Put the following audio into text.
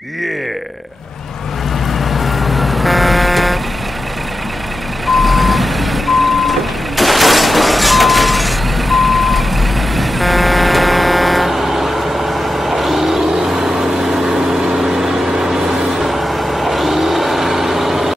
Yeah.